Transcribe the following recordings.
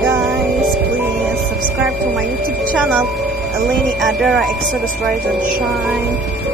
guys please subscribe to my youtube channel Eleni Adera Exodus Rise and Shine.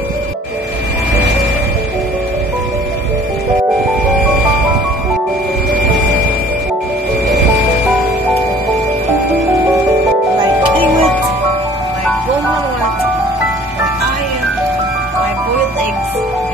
Watching.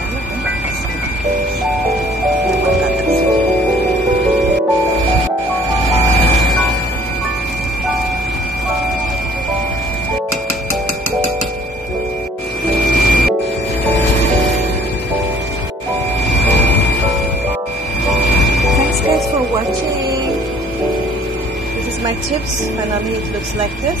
My tibs. Finally, it looks like this.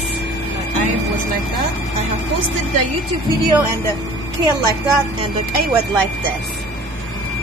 My eye was like that. I have posted the YouTube video and the kale like that and the ayawat like this.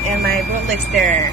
And my bootlegs there.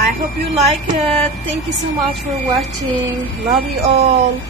I hope you like it. Thank you so much for watching. Love you all.